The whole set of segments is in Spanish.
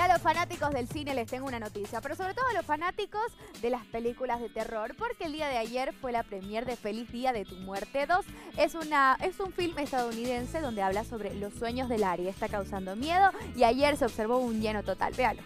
Y a los fanáticos del cine les tengo una noticia, pero sobre todo a los fanáticos de las películas de terror, porque el día de ayer fue la premier de Feliz Día de tu Muerte 2. Es, una, es un film estadounidense donde habla sobre los sueños del Ari. Está causando miedo y ayer se observó un lleno total. Véalo.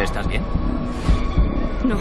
¿Estás bien? No.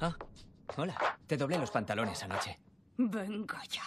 Ah, hola. Te doblé los pantalones anoche. Venga ya.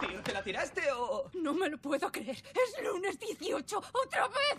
Tío, ¿te la tiraste o...? No me lo puedo creer. Es lunes 18. ¡Otra vez!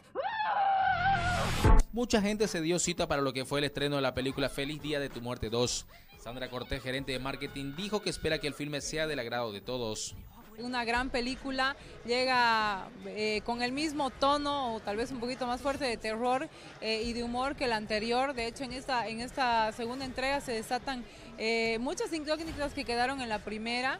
Mucha gente se dio cita para lo que fue el estreno de la película Feliz Día de tu Muerte 2. Sandra Cortés, gerente de marketing, dijo que espera que el filme sea del agrado de todos. Una gran película, llega eh, con el mismo tono o tal vez un poquito más fuerte de terror eh, y de humor que la anterior. De hecho, en esta, en esta segunda entrega se desatan eh, muchas incógnitas que quedaron en la primera.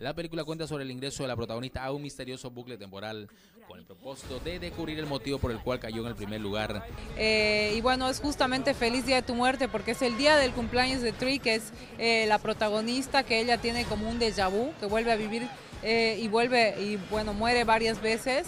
La película cuenta sobre el ingreso de la protagonista a un misterioso bucle temporal con el propósito de descubrir el motivo por el cual cayó en el primer lugar. Eh, y bueno, es justamente Feliz Día de tu Muerte porque es el día del cumpleaños de Tree, que es eh, la protagonista que ella tiene como un déjà vu, que vuelve a vivir eh, y vuelve y bueno, muere varias veces.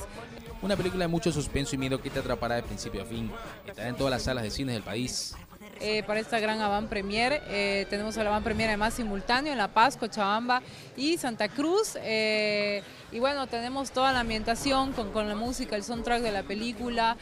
Una película de mucho suspenso y miedo que te atrapará de principio a fin. Estará en todas las salas de cines del país. Eh, para esta gran avant premier. Eh, tenemos el avant premier además simultáneo en La Paz, Cochabamba y Santa Cruz. Eh, y bueno, tenemos toda la ambientación con, con la música, el soundtrack de la película.